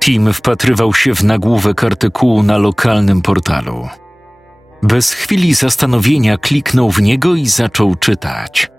Tim wpatrywał się w nagłówek artykułu na lokalnym portalu. Bez chwili zastanowienia kliknął w niego i zaczął czytać.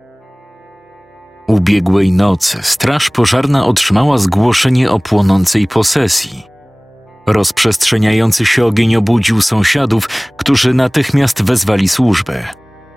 Ubiegłej nocy straż pożarna otrzymała zgłoszenie o płonącej posesji. Rozprzestrzeniający się ogień obudził sąsiadów, którzy natychmiast wezwali służby.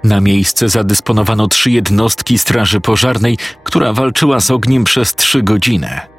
Na miejsce zadysponowano trzy jednostki straży pożarnej, która walczyła z ogniem przez trzy godziny.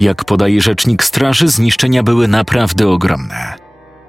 Jak podaje rzecznik straży, zniszczenia były naprawdę ogromne.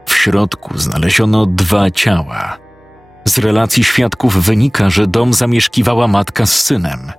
W środku znaleziono dwa ciała. Z relacji świadków wynika, że dom zamieszkiwała matka z synem.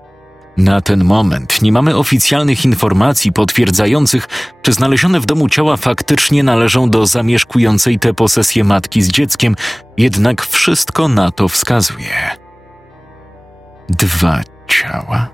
Na ten moment nie mamy oficjalnych informacji potwierdzających, czy znalezione w domu ciała faktycznie należą do zamieszkującej tę posesję matki z dzieckiem, jednak wszystko na to wskazuje. Dwa ciała?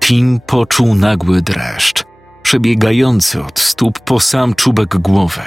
Tim poczuł nagły dreszcz, przebiegający od stóp po sam czubek głowy.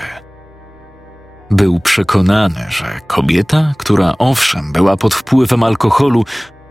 Był przekonany, że kobieta, która owszem była pod wpływem alkoholu,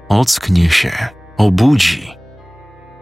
ocknie się obudzi.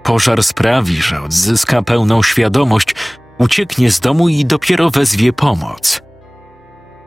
Pożar sprawi, że odzyska pełną świadomość, ucieknie z domu i dopiero wezwie pomoc.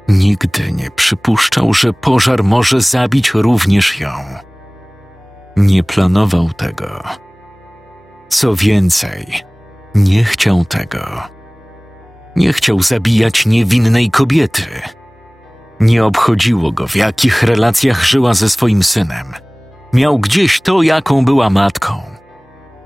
Nigdy nie przypuszczał, że pożar może zabić również ją. Nie planował tego. Co więcej, nie chciał tego. Nie chciał zabijać niewinnej kobiety. Nie obchodziło go, w jakich relacjach żyła ze swoim synem – Miał gdzieś to, jaką była matką.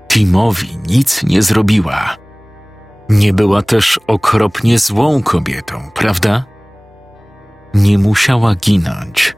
Timowi nic nie zrobiła. Nie była też okropnie złą kobietą, prawda? Nie musiała ginąć.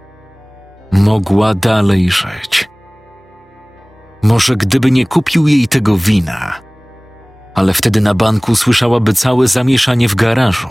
Mogła dalej żyć. Może gdyby nie kupił jej tego wina, ale wtedy na banku słyszałaby całe zamieszanie w garażu.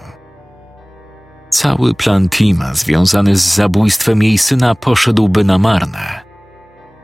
Cały plan Tima związany z zabójstwem jej syna poszedłby na marne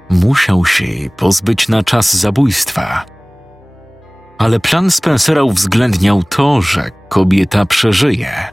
musiał się jej pozbyć na czas zabójstwa. Ale plan Spencera uwzględniał to, że kobieta przeżyje.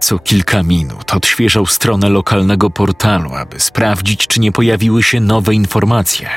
Co kilka minut odświeżał stronę lokalnego portalu, aby sprawdzić, czy nie pojawiły się nowe informacje.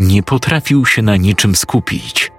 Nie potrafił się na niczym skupić.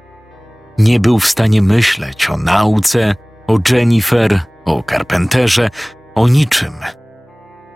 Nie był w stanie myśleć o nauce, o Jennifer, o Carpenterze, o niczym –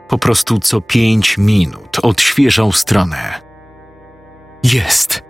po prostu co pięć minut odświeżał stronę. Jest.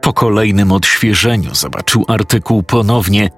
Po kolejnym odświeżeniu zobaczył artykuł ponownie,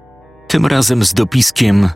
tym razem z dopiskiem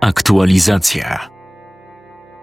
Aktualizacja.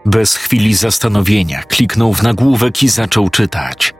Bez chwili zastanowienia kliknął w nagłówek i zaczął czytać.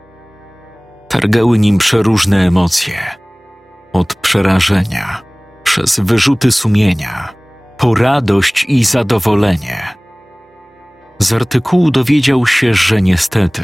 Targały nim przeróżne emocje. Od przerażenia, przez wyrzuty sumienia, po radość i zadowolenie z artykułu dowiedział się, że niestety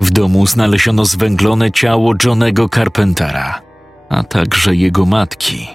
w domu znaleziono zwęglone ciało Johnego Carpentera, a także jego matki.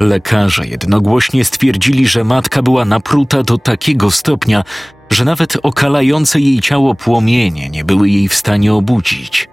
Lekarze jednogłośnie stwierdzili, że matka była napruta do takiego stopnia, że nawet okalające jej ciało płomienie nie były jej w stanie obudzić.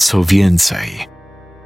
Co więcej,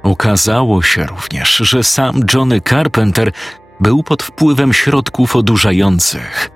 okazało się również, że sam Johnny Carpenter był pod wpływem środków odurzających –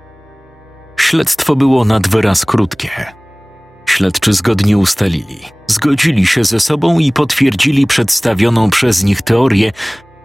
Śledztwo było nad wyraz krótkie. Śledczy zgodnie ustalili, zgodzili się ze sobą i potwierdzili przedstawioną przez nich teorię,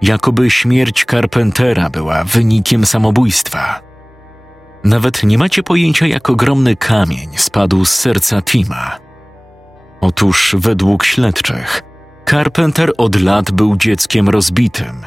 jakoby śmierć Carpentera była wynikiem samobójstwa. Nawet nie macie pojęcia, jak ogromny kamień spadł z serca Tima. Otóż, według śledczych, Carpenter od lat był dzieckiem rozbitym.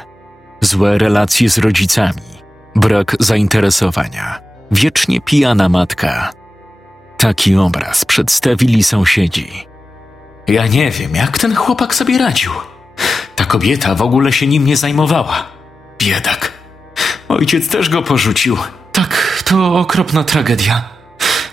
Złe relacje z rodzicami, brak zainteresowania – wiecznie pijana matka. Taki obraz przedstawili sąsiedzi. Ja nie wiem, jak ten chłopak sobie radził. Ta kobieta w ogóle się nim nie zajmowała. Biedak. Ojciec też go porzucił. Tak, to okropna tragedia.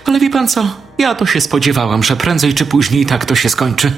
Ale wie pan co? Ja to się spodziewałam, że prędzej czy później tak to się skończy.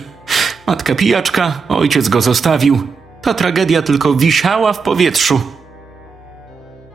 Matka pijaczka, ojciec go zostawił. Ta tragedia tylko wisiała w powietrzu.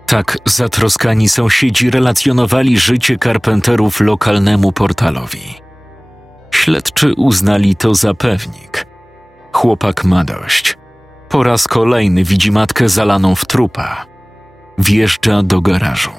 Tak zatroskani sąsiedzi relacjonowali życie Carpenterów lokalnemu portalowi. Śledczy uznali to za pewnik. Chłopak ma dość. Po raz kolejny widzi matkę zalaną w trupa. Wjeżdża do garażu.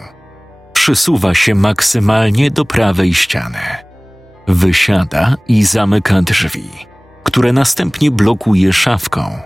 Przysuwa się maksymalnie do prawej ściany. Wysiada i zamyka drzwi, które następnie blokuje szafką.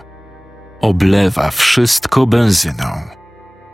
Oblewa wszystko benzyną.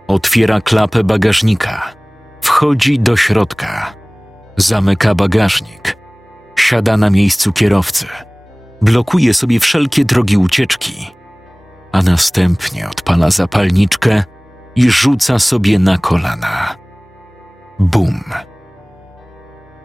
Otwiera klapę bagażnika. Wchodzi do środka. Zamyka bagażnik. Siada na miejscu kierowcy. Blokuje sobie wszelkie drogi ucieczki. A następnie odpala zapalniczkę i rzuca sobie na kolana. Bum.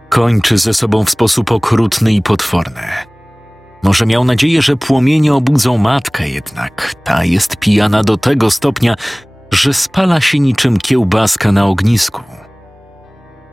Kończy ze sobą w sposób okrutny i potworny. Może miał nadzieję, że płomienie obudzą matkę, jednak ta jest pijana do tego stopnia, że spala się niczym kiełbaska na ognisku.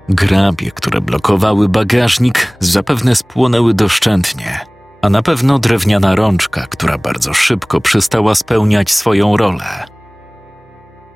Grabie, które blokowały bagażnik, zapewne spłonęły doszczętnie, a na pewno drewniana rączka, która bardzo szybko przestała spełniać swoją rolę.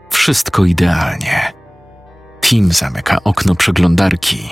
Wszystko idealnie. Tim zamyka okno przeglądarki.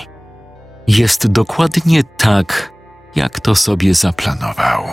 Jest dokładnie tak, jak to sobie zaplanował.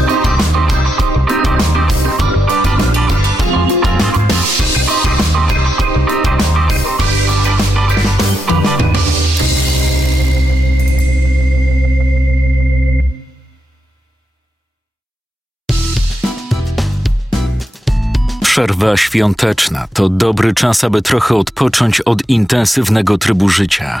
Przerwa świąteczna to dobry czas, aby trochę odpocząć od intensywnego trybu życia.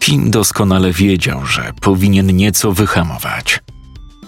Tim doskonale wiedział, że powinien nieco wyhamować.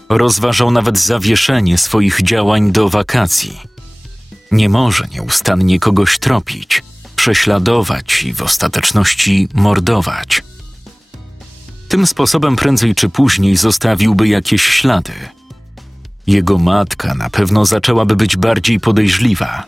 Rozważał nawet zawieszenie swoich działań do wakacji. Nie może nieustannie kogoś tropić, prześladować i w ostateczności mordować. Tym sposobem prędzej czy później zostawiłby jakieś ślady – jego matka na pewno zaczęłaby być bardziej podejrzliwa.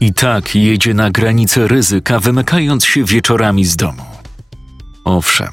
I tak jedzie na granicę ryzyka, wymykając się wieczorami z domu. Owszem,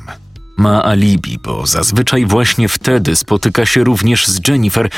ma alibi, bo zazwyczaj właśnie wtedy spotyka się również z Jennifer,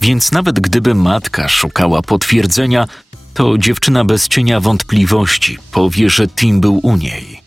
więc nawet gdyby matka szukała potwierdzenia, to dziewczyna bez cienia wątpliwości powie, że Tim był u niej.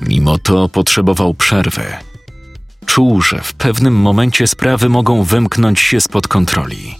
Mimo to potrzebował przerwy Czuł, że w pewnym momencie sprawy mogą wymknąć się spod kontroli.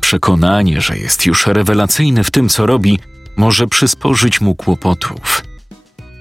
Przekonanie, że jest już rewelacyjny w tym, co robi, może przysporzyć mu kłopotów.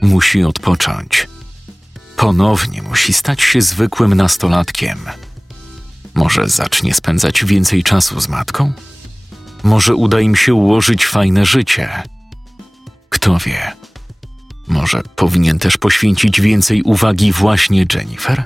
Musi odpocząć. Ponownie musi stać się zwykłym nastolatkiem. Może zacznie spędzać więcej czasu z matką? Może uda im się ułożyć fajne życie? Kto wie? Może powinien też poświęcić więcej uwagi właśnie Jennifer?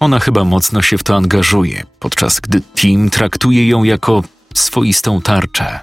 Ona chyba mocno się w to angażuje, podczas gdy Tim traktuje ją jako swoistą tarczę.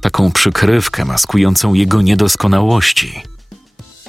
Taką przykrywkę maskującą jego niedoskonałości.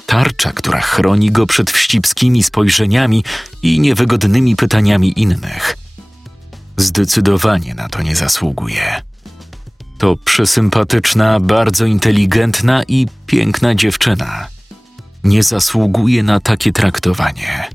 Tarcza, która chroni go przed wścibskimi spojrzeniami i niewygodnymi pytaniami innych. Zdecydowanie na to nie zasługuje. To przesympatyczna, bardzo inteligentna i piękna dziewczyna. Nie zasługuje na takie traktowanie.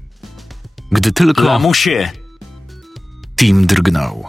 Gdy tylko. Lamusie! Tim drgnął.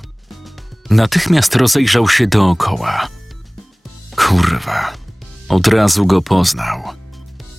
Natychmiast rozejrzał się dookoła. Kurwa. Od razu go poznał.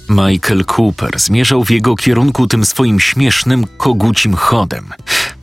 Michael Cooper zmierzał w jego kierunku tym swoim śmiesznym, kogucim chodem.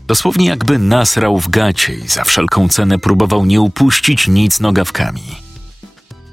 Dosłownie jakby nasrał w gacie i za wszelką cenę próbował nie upuścić nic nogawkami.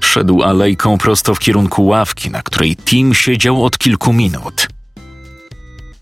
Szedł alejką prosto w kierunku ławki, na której Tim siedział od kilku minut.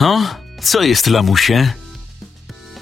No, co jest, lamusie?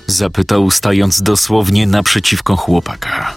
Zapytał, stając dosłownie naprzeciwko chłopaka.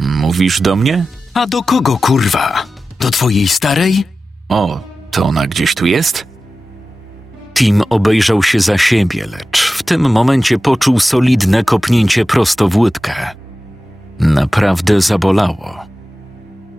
Mówisz do mnie? A do kogo, kurwa? Do twojej starej? O, to ona gdzieś tu jest? Tim obejrzał się za siebie, lecz tym momencie poczuł solidne kopnięcie prosto w łydkę. Naprawdę zabolało.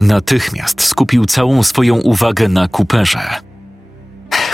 Natychmiast skupił całą swoją uwagę na kuperze.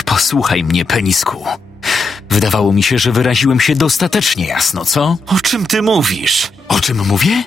Posłuchaj mnie, penisku. Wydawało mi się, że wyraziłem się dostatecznie jasno, co? O czym ty mówisz? O czym mówię?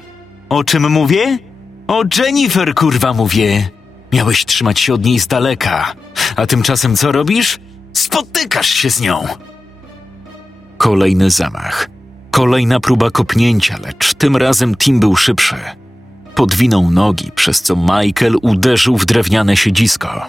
O czym mówię? O Jennifer, kurwa, mówię. Miałeś trzymać się od niej z daleka. A tymczasem co robisz? Spotykasz się z nią. Kolejny zamach. Kolejna próba kopnięcia, lecz tym razem Tim był szybszy. Podwinął nogi, przez co Michael uderzył w drewniane siedzisko.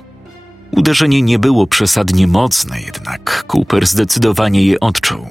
Uderzenie nie było przesadnie mocne, jednak Cooper zdecydowanie je odczuł.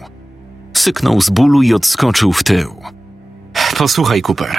Syknął z bólu i odskoczył w tył. Posłuchaj, Cooper.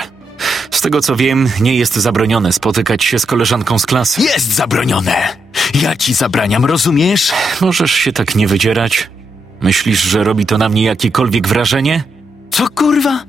Z tego co wiem, nie jest zabronione spotykać się z koleżanką z klasy. Jest zabronione! Ja ci zabraniam, rozumiesz? Możesz się tak nie wydzierać. Myślisz, że robi to na mnie jakiekolwiek wrażenie? Co kurwa?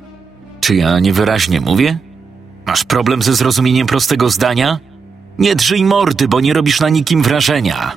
Czy ja niewyraźnie mówię? Masz problem ze zrozumieniem prostego zdania? Nie drżyj mordy, bo nie robisz na nikim wrażenia.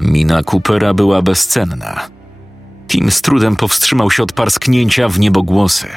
Mina Coopera była bezcenna. Tim z trudem powstrzymał się od parsknięcia w niebogłosy.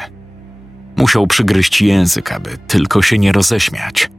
Musiał przygryźć język, aby tylko się nie roześmiać.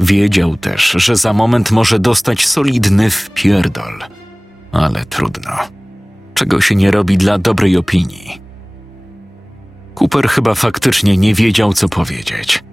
Wiedział też, że za moment może dostać solidny wpierdol. Ale trudno. Czego się nie robi dla dobrej opinii. Cooper chyba faktycznie nie wiedział, co powiedzieć.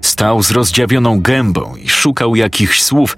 Stał z rozdziawioną gębą i szukał jakichś słów,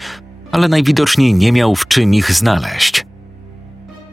ale najwidoczniej nie miał w czym ich znaleźć.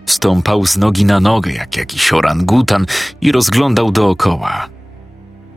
Stąpał z nogi na nogę jak jakiś orangutan i rozglądał dookoła.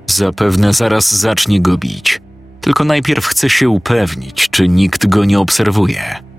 Zapewne zaraz zacznie go bić, tylko najpierw chce się upewnić, czy nikt go nie obserwuje.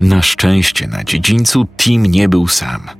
Na szczęście na dziedzińcu Tim nie był sam.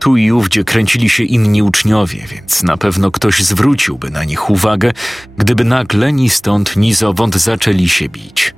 Tu i ówdzie kręcili się inni uczniowie, więc na pewno ktoś zwróciłby na nich uwagę, gdyby nagle ni stąd, ni zowąd zaczęli się bić.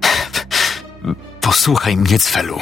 Posłuchaj mnie, Cfelu.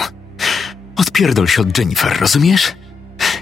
Odpierdol się od Jennifer, rozumiesz?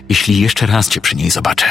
Jeśli jeszcze raz cię przy niej zobaczę,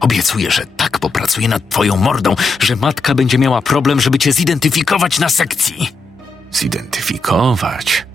obiecuję, że tak popracuję nad twoją mordą, że matka będzie miała problem, żeby cię zidentyfikować na sekcji. Zidentyfikować?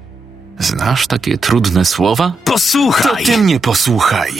Znasz takie trudne słowa? Posłuchaj! To ty mnie posłuchaj!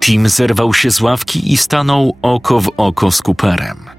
Tim zerwał się z ławki i stanął oko w oko z Cooperem.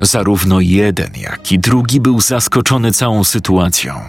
Zarówno jeden, jak i drugi był zaskoczony całą sytuacją.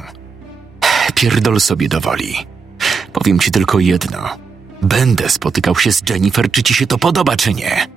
Pierdol sobie do woli. Powiem ci tylko jedno. Będę spotykał się z Jennifer, czy ci się to podoba, czy nie.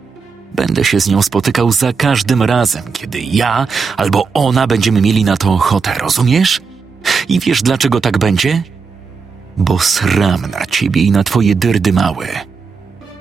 Będę się z nią spotykał za każdym razem, kiedy ja albo ona będziemy mieli na to ochotę, rozumiesz? I wiesz dlaczego tak będzie? Bo sram na ciebie i na twoje dyrdy małe.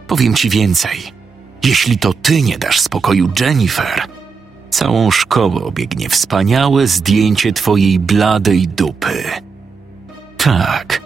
Powiem ci więcej. Jeśli to ty nie dasz spokoju Jennifer, całą szkołę obiegnie wspaniałe zdjęcie twojej bladej dupy. Tak,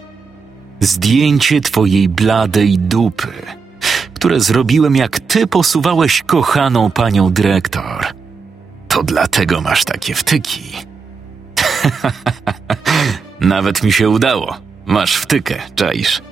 zdjęcie twojej bladej dupy, które zrobiłem jak ty posuwałeś kochaną panią dyrektor. To dlatego masz takie wtyki. Nawet mi się udało. Masz wtykę, czaisz.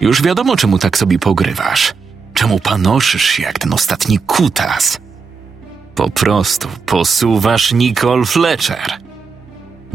Już wiadomo, czemu tak sobie pogrywasz. Czemu panoszysz się jak ten ostatni kutas. Po prostu posuwasz Nicole Fletcher.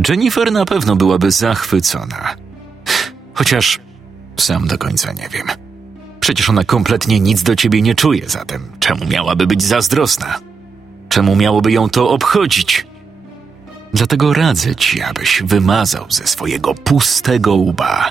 Jennifer na pewno byłaby zachwycona. Chociaż sam do końca nie wiem. Przecież ona kompletnie nic do ciebie nie czuje, zatem czemu miałaby być zazdrosna? Czemu miałoby ją to obchodzić? Dlatego radzę ci, abyś wymazał ze swojego pustego łba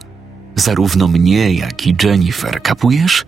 zarówno mnie, jak i Jennifer, kapujesz?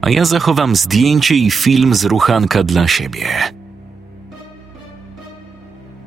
A ja zachowam zdjęcie i film z ruchanka dla siebie.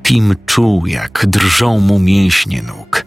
Tim czuł, jak drżą mu mięśnie nóg.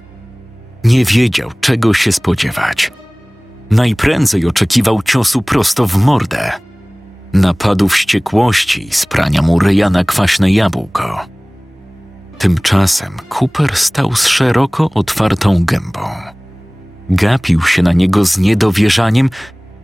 Nie wiedział, czego się spodziewać. Najprędzej oczekiwał ciosu prosto w mordę. Napadu wściekłości sprania mu ryja na kwaśne jabłko. Tymczasem Cooper stał z szeroko otwartą gębą. Gapił się na niego z niedowierzaniem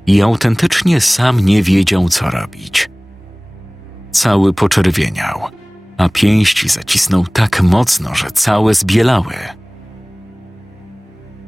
i autentycznie sam nie wiedział, co robić. Cały poczerwieniał, a pięści zacisnął tak mocno, że całe zbielały.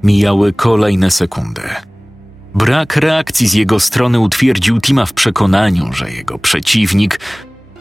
Mijały kolejne sekundy. Brak reakcji z jego strony utwierdził Tima w przekonaniu, że jego przeciwnik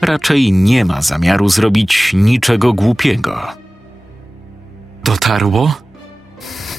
raczej nie ma zamiaru zrobić niczego głupiego. Dotarło?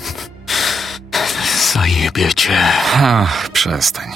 Zajebie cię. Ach, przestań.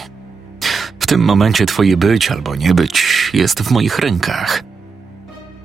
W tym momencie twoje być albo nie być jest w moich rękach.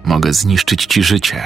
Mogę zniszczyć ci życie.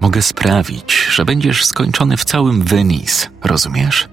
Mogę sprawić, że będziesz skończony w całym Venice, rozumiesz?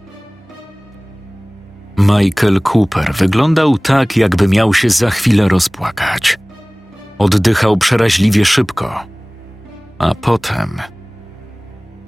Michael Cooper wyglądał tak, jakby miał się za chwilę rozpłakać. Oddychał przeraźliwie szybko, a potem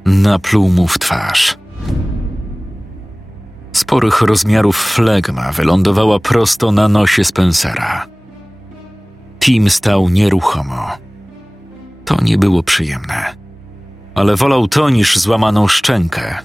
napluł mu w twarz. Sporych rozmiarów flegma wylądowała prosto na nosie Spencera. Tim stał nieruchomo. To nie było przyjemne, ale wolał to niż złamaną szczękę.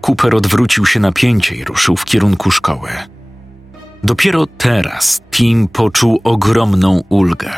Cooper odwrócił się na pięcie i ruszył w kierunku szkoły. Dopiero teraz Tim poczuł ogromną ulgę.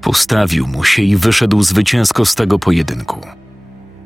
Postawił mu się i wyszedł zwycięsko z tego pojedynku.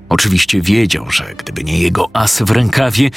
Oczywiście wiedział, że gdyby nie jego as w rękawie,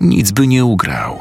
nic by nie ugrał.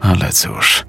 Ale cóż,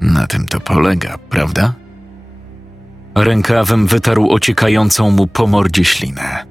na tym to polega, prawda? Rękawem wytarł ociekającą mu po mordzie ślinę.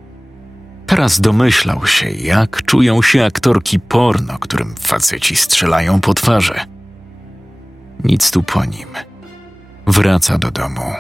Teraz domyślał się, jak czują się aktorki porno, którym faceci strzelają po twarzy. Nic tu po nim. Wraca do domu.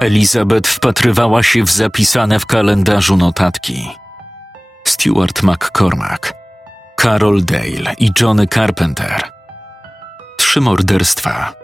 Elizabeth wpatrywała się w zapisane w kalendarzu notatki. Stuart McCormack, Carol Dale i Johnny Carpenter. Trzy morderstwa.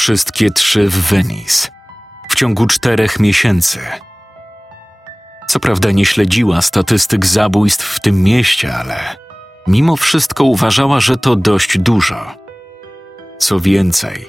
Wszystkie trzy w Venice. W ciągu czterech miesięcy. Co prawda nie śledziła statystyk zabójstw w tym mieście, ale mimo wszystko uważała, że to dość dużo. Co więcej,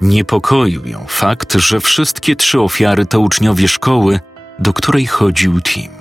Niepokoił ją fakt, że wszystkie trzy ofiary to uczniowie szkoły, do której chodził Tim.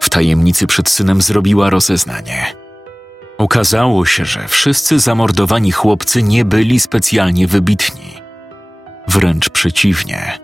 W tajemnicy przed synem zrobiła rozeznanie. Okazało się, że wszyscy zamordowani chłopcy nie byli specjalnie wybitni. Wręcz przeciwnie.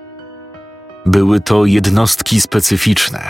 Były to jednostki specyficzne,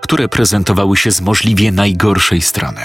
które prezentowały się z możliwie najgorszej strony.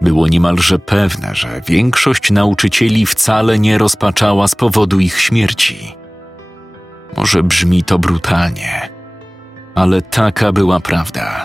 Było niemalże pewne, że większość nauczycieli wcale nie rozpaczała z powodu ich śmierci. Może brzmi to brutalnie, ale taka była prawda.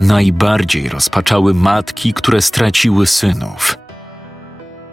Najbardziej rozpaczały matki, które straciły synów.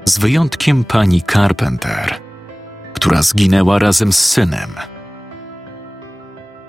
Z wyjątkiem pani Carpenter, która zginęła razem z synem.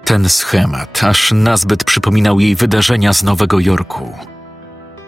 Ten schemat aż nazbyt przypominał jej wydarzenia z Nowego Jorku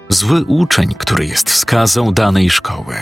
zły uczeń, który jest skazą danej szkoły.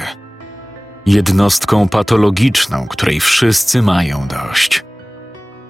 Jednostką patologiczną, której wszyscy mają dość.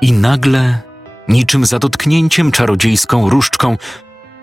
I nagle, niczym za dotknięciem czarodziejską różdżką,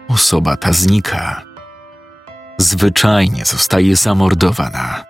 osoba ta znika. Zwyczajnie zostaje zamordowana.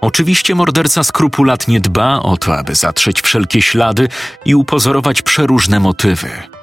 Oczywiście morderca skrupulatnie dba o to, aby zatrzeć wszelkie ślady i upozorować przeróżne motywy –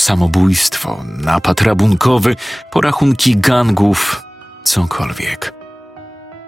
samobójstwo, napad rabunkowy, porachunki gangów, cokolwiek.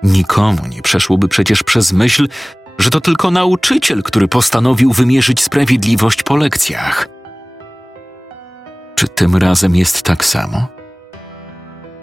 Nikomu nie przeszłoby przecież przez myśl, że to tylko nauczyciel, który postanowił wymierzyć sprawiedliwość po lekcjach. Czy tym razem jest tak samo?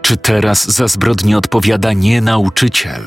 Czy teraz za zbrodnię odpowiada nie nauczyciel,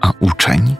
a uczeń?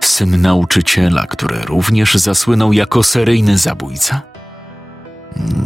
Syn nauczyciela, który również zasłynął jako seryjny zabójca?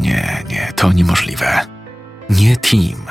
Nie, nie, to niemożliwe. Nie Tim.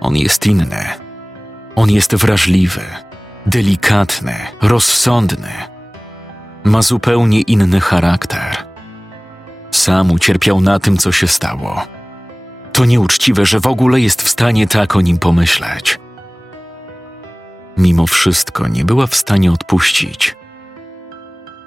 On jest inny. On jest wrażliwy, delikatny, rozsądny. Ma zupełnie inny charakter. Sam ucierpiał na tym, co się stało. To nieuczciwe, że w ogóle jest w stanie tak o nim pomyśleć. Mimo wszystko nie była w stanie odpuścić.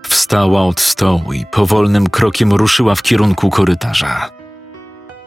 Wstała od stołu i powolnym krokiem ruszyła w kierunku korytarza.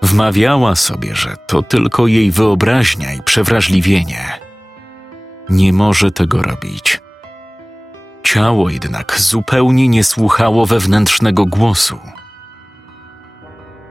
Wmawiała sobie, że to tylko jej wyobraźnia i przewrażliwienie. Nie może tego robić. Ciało jednak zupełnie nie słuchało wewnętrznego głosu.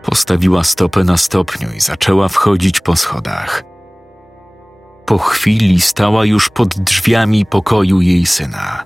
Postawiła stopę na stopniu i zaczęła wchodzić po schodach. Po chwili stała już pod drzwiami pokoju jej syna,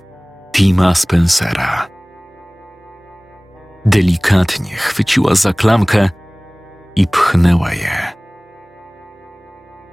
Tima Spencera. Delikatnie chwyciła za klamkę i pchnęła je.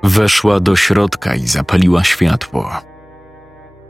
Weszła do środka i zapaliła światło.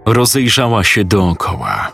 Rozejrzała się dookoła.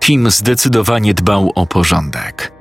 Tim zdecydowanie dbał o porządek.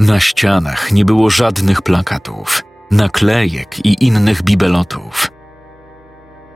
Na ścianach nie było żadnych plakatów, naklejek i innych bibelotów.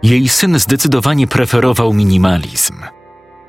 Jej syn zdecydowanie preferował minimalizm.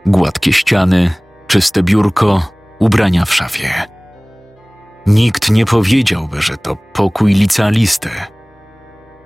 Gładkie ściany, czyste biurko, ubrania w szafie. Nikt nie powiedziałby, że to pokój licealisty.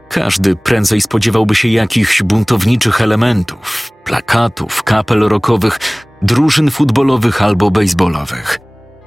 Każdy prędzej spodziewałby się jakichś buntowniczych elementów, plakatów, kapel rokowych, drużyn futbolowych albo baseballowych,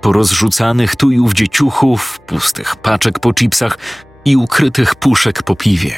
porozrzucanych tu i ówdzie ciuchów, pustych paczek po chipsach i ukrytych puszek po piwie.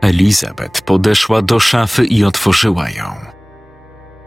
Elizabeth podeszła do szafy i otworzyła ją.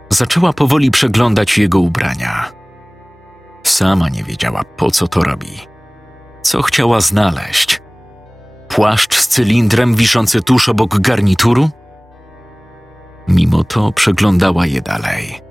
Zaczęła powoli przeglądać jego ubrania. Sama nie wiedziała, po co to robi. Co chciała znaleźć? Płaszcz z cylindrem wiszący tuż obok garnituru? Mimo to przeglądała je dalej.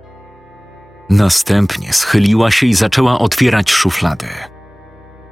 Następnie schyliła się i zaczęła otwierać szuflady.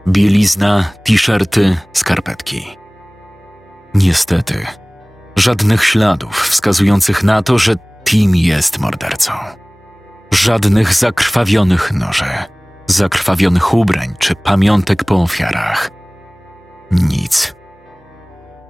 Bielizna, t-shirty, skarpetki. Niestety, żadnych śladów wskazujących na to, że Tim jest mordercą. Żadnych zakrwawionych noży, zakrwawionych ubrań czy pamiątek po ofiarach. Nic.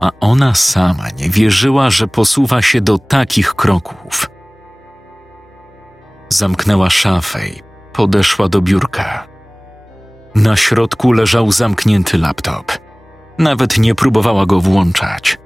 A ona sama nie wierzyła, że posuwa się do takich kroków. Zamknęła szafę i podeszła do biurka. Na środku leżał zamknięty laptop. Nawet nie próbowała go włączać.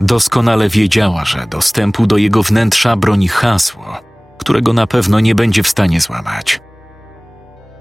Doskonale wiedziała, że dostępu do jego wnętrza broni hasło, którego na pewno nie będzie w stanie złamać.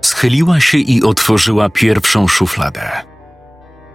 Schyliła się i otworzyła pierwszą szufladę.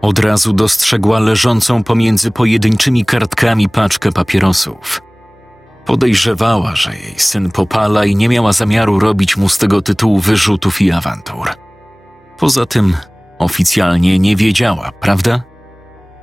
Od razu dostrzegła leżącą pomiędzy pojedynczymi kartkami paczkę papierosów. Podejrzewała, że jej syn popala i nie miała zamiaru robić mu z tego tytułu wyrzutów i awantur. Poza tym oficjalnie nie wiedziała, prawda?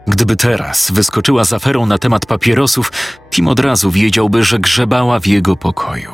Gdyby teraz wyskoczyła z aferą na temat papierosów, Tim od razu wiedziałby, że grzebała w jego pokoju.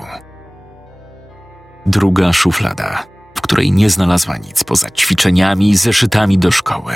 Druga szuflada, w której nie znalazła nic poza ćwiczeniami i zeszytami do szkoły.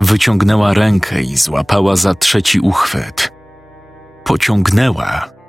Wyciągnęła rękę i złapała za trzeci uchwyt. Pociągnęła,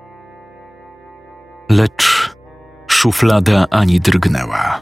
lecz szuflada ani drgnęła.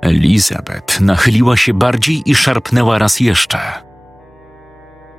Elizabeth nachyliła się bardziej i szarpnęła raz jeszcze.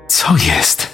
Co jest?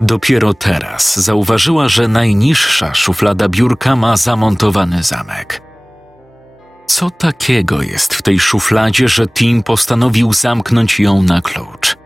Dopiero teraz zauważyła, że najniższa szuflada biurka ma zamontowany zamek. Co takiego jest w tej szufladzie, że Tim postanowił zamknąć ją na klucz?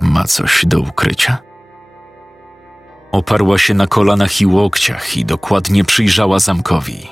Ma coś do ukrycia? Oparła się na kolanach i łokciach i dokładnie przyjrzała zamkowi.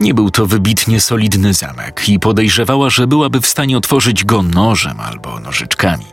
Nie był to wybitnie solidny zamek i podejrzewała, że byłaby w stanie otworzyć go nożem albo nożyczkami.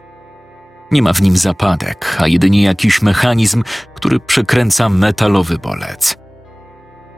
Nie ma w nim zapadek, a jedynie jakiś mechanizm, który przekręca metalowy bolec.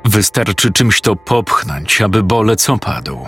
Wystarczy czymś to popchnąć, aby bolec opadł.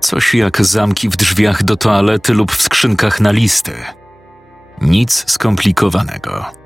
Coś jak zamki w drzwiach do toalety lub w skrzynkach na listy. Nic skomplikowanego.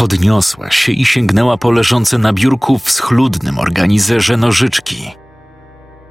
Podniosła się i sięgnęła po leżące na biurku w schludnym organizerze nożyczki.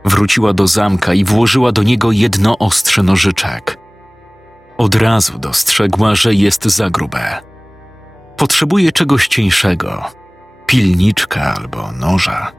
Wróciła do zamka i włożyła do niego jedno ostrze nożyczek. Od razu dostrzegła, że jest za grube. Potrzebuje czegoś cieńszego pilniczka albo noża.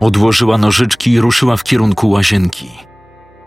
Odłożyła nożyczki i ruszyła w kierunku łazienki.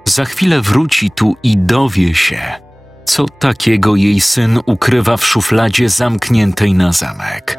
Za chwilę wróci tu i dowie się, co takiego jej syn ukrywa w szufladzie zamkniętej na zamek.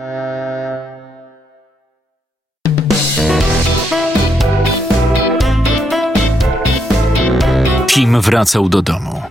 Tim wracał do domu.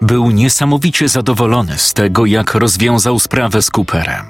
Był niesamowicie zadowolony z tego, jak rozwiązał sprawę z Cooperem.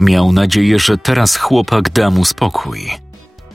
Miał nadzieję, że teraz chłopak da mu spokój.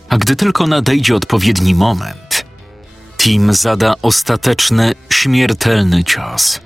A gdy tylko nadejdzie odpowiedni moment, Tim zada ostateczny, śmiertelny cios.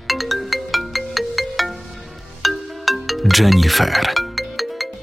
Jennifer.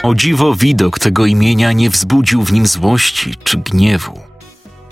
O dziwo widok tego imienia nie wzbudził w nim złości czy gniewu.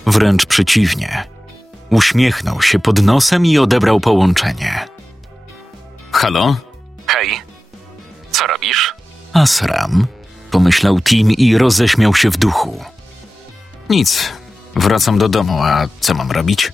Wręcz przeciwnie. Uśmiechnął się pod nosem i odebrał połączenie. Halo? Hej. Co robisz? Asram, pomyślał Tim i roześmiał się w duchu. Nic, wracam do domu, a co mam robić?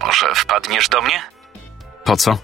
Może wpadniesz do mnie? Po co?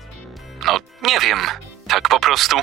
No, nie wiem, tak po prostu.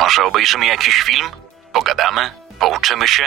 Może obejrzymy jakiś film? Pogadamy? Pouczymy się?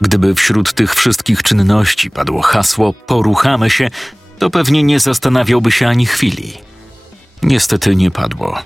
Gdyby wśród tych wszystkich czynności padło hasło poruchamy się, to pewnie nie zastanawiałby się ani chwili. Niestety nie padło.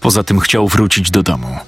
Poza tym chciał wrócić do domu.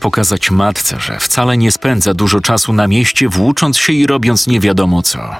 Pokazać matce, że wcale nie spędza dużo czasu na mieście, włócząc się i robiąc nie wiadomo co.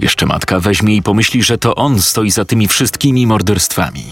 Jeszcze matka weźmie i pomyśli, że to on stoi za tymi wszystkimi morderstwami.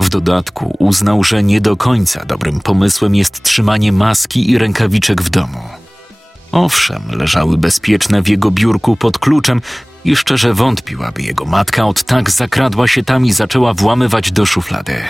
W dodatku uznał, że nie do końca dobrym pomysłem jest trzymanie maski i rękawiczek w domu. Owszem, leżały bezpieczne w jego biurku pod kluczem i szczerze wątpił, aby jego matka od tak zakradła się tam i zaczęła włamywać do szuflady.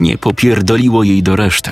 Nie popierdoliło jej do reszty.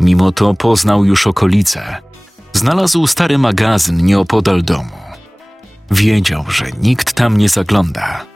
Mimo to poznał już okolice. Znalazł stary magazyn nieopodal domu. Wiedział, że nikt tam nie zagląda.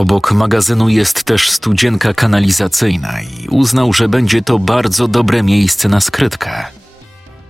Obok magazynu jest też studzienka kanalizacyjna i uznał, że będzie to bardzo dobre miejsce na skrytkę.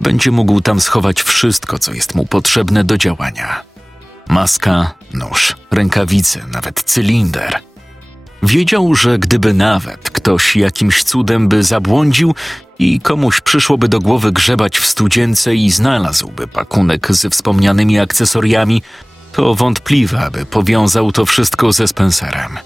Będzie mógł tam schować wszystko, co jest mu potrzebne do działania. Maska, nóż, rękawice, nawet cylinder. Wiedział, że gdyby nawet ktoś jakimś cudem by zabłądził i komuś przyszłoby do głowy grzebać w studzience i znalazłby pakunek ze wspomnianymi akcesoriami, to wątpliwe, aby powiązał to wszystko ze Spencerem.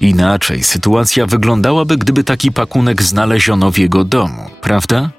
Inaczej sytuacja wyglądałaby, gdyby taki pakunek znaleziono w jego domu, prawda?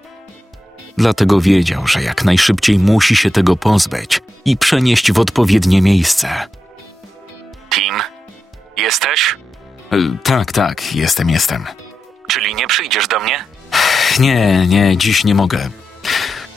Dlatego wiedział, że jak najszybciej musi się tego pozbyć i przenieść w odpowiednie miejsce. Tim, jesteś? Y, tak, tak, jestem, jestem. Czyli nie przyjdziesz do mnie? Nie, nie, dziś nie mogę.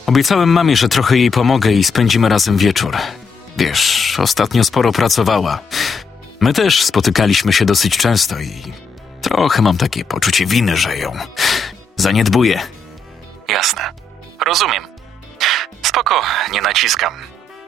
Obiecałem mamie, że trochę jej pomogę i spędzimy razem wieczór. Wiesz, ostatnio sporo pracowała. My też spotykaliśmy się dosyć często i trochę mam takie poczucie winy, że ją zaniedbuję. Jasne. Rozumiem. Spoko, nie naciskam.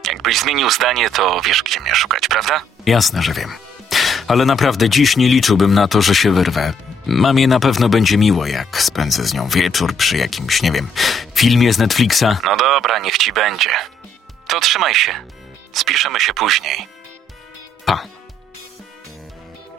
Jakbyś zmienił zdanie, to wiesz, gdzie mnie szukać, prawda? Jasne, że wiem. Ale naprawdę dziś nie liczyłbym na to, że się wyrwę. Mamie na pewno będzie miło, jak spędzę z nią wieczór przy jakimś, nie wiem, filmie z Netflixa. No dobra, niech ci będzie. To trzymaj się. Spiszemy się później. Pa.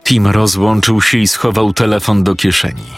Tim rozłączył się i schował telefon do kieszeni.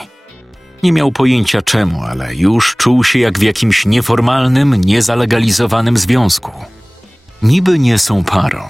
Nie miał pojęcia czemu, ale już czuł się jak w jakimś nieformalnym, niezalegalizowanym związku. Niby nie są parą,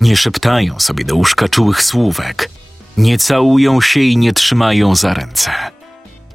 nie szeptają sobie do łóżka czułych słówek, nie całują się i nie trzymają za ręce.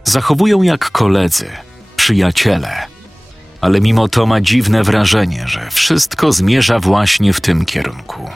Zachowują jak koledzy, przyjaciele. Ale mimo to ma dziwne wrażenie, że wszystko zmierza właśnie w tym kierunku.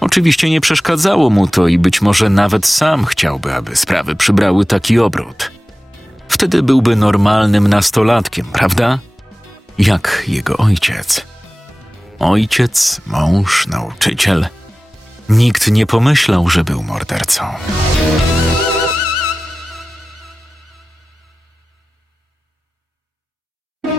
Oczywiście nie przeszkadzało mu to i być może nawet sam chciałby, aby sprawy przybrały taki obrót. Wtedy byłby normalnym nastolatkiem, prawda? Jak jego ojciec. Ojciec, mąż, nauczyciel. Nikt nie pomyślał, że był mordercą.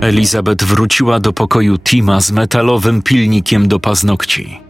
Elizabeth wróciła do pokoju Tima z metalowym pilnikiem do paznokci.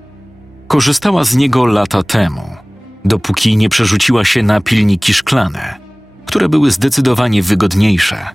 Korzystała z niego lata temu, dopóki nie przerzuciła się na pilniki szklane, które były zdecydowanie wygodniejsze.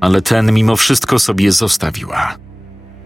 Ale ten mimo wszystko sobie zostawiła.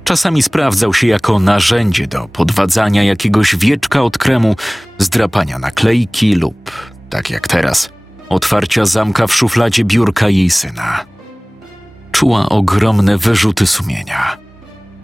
Czasami sprawdzał się jako narzędzie do podwadzania jakiegoś wieczka od kremu, zdrapania naklejki lub, tak jak teraz, otwarcia zamka w szufladzie biurka jej syna czuła ogromne wyrzuty sumienia.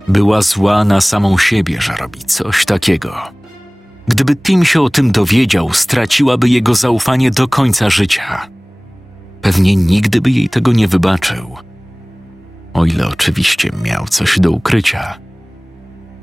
Była zła na samą siebie, że robi coś takiego. Gdyby Tim się o tym dowiedział, straciłaby jego zaufanie do końca życia. Pewnie nigdy by jej tego nie wybaczył. O ile oczywiście miał coś do ukrycia.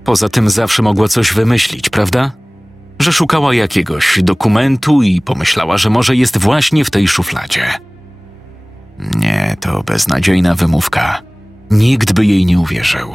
Poza tym zawsze mogła coś wymyślić, prawda? Że szukała jakiegoś dokumentu i pomyślała, że może jest właśnie w tej szufladzie. Nie, to beznadziejna wymówka. Nikt by jej nie uwierzył.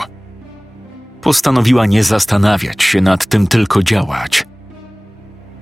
Postanowiła nie zastanawiać się nad tym, tylko działać.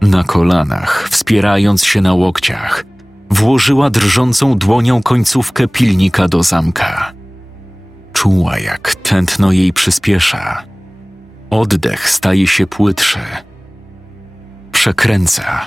Na kolanach, wspierając się na łokciach, włożyła drżącą dłonią końcówkę pilnika do zamka. Czuła, jak tętno jej przyspiesza. Oddech staje się płytszy. Przekręca.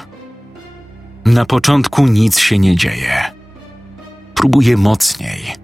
Na początku nic się nie dzieje Próbuje mocniej.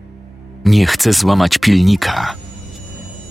Nie chce złamać pilnika.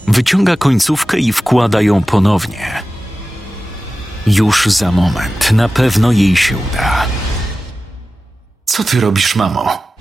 Wyciąga końcówkę i wkłada ją ponownie. Już za moment na pewno jej się uda. Co ty robisz, mamo?